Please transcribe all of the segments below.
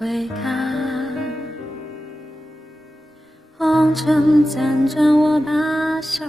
回看红尘辗转，我把手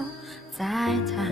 再弹。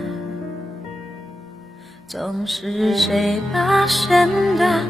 纵是谁把弦断，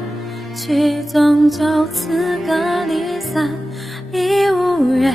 曲终就此各离散。已无缘，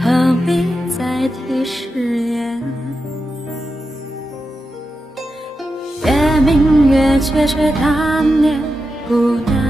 何必再提誓言。夜明月，却却贪恋孤单。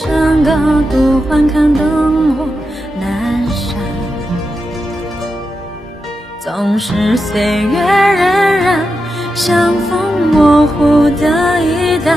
笙歌独欢，看灯火阑珊。总是岁月荏苒，相逢模糊的一段，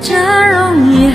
这容颜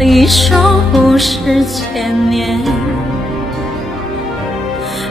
已守护十千年。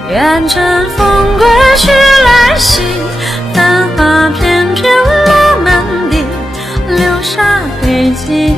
愿乘风归去，来兮，繁华片片落满地，流沙堆积，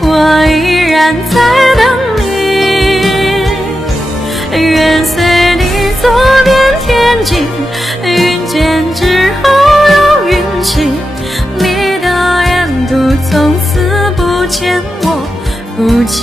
我依然在等你。愿随你走遍天际，云间之后有云起，你的沿途从此不见我哭泣。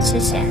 谢谢。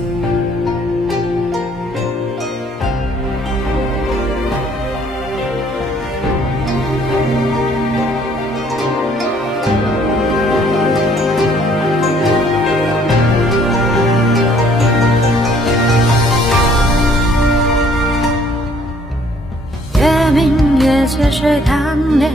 明月缺，谁贪恋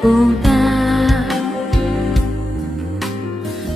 孤单？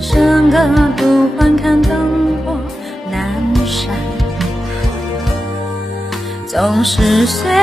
笙歌独欢，看灯火阑珊。总是岁月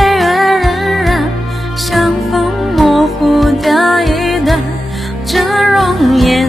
荏苒，相逢模糊的一段，这容颜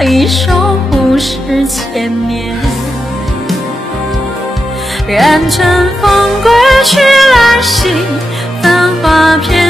已守护是千年。愿乘风归去，来兮，繁华片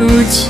哭泣。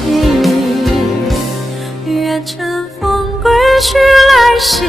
愿乘风归去，来兮，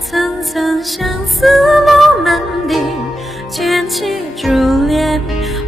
层层相思落满地，卷起珠帘，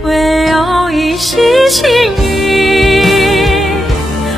唯有一袭情意。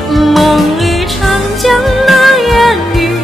梦里长江南烟雨，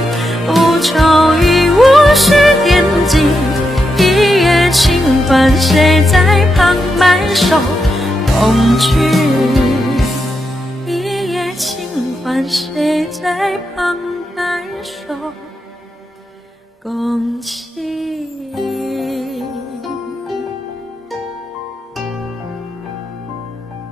无愁与无需惦记。一夜清欢，谁在旁白首共去？管谁在旁白说，恭喜。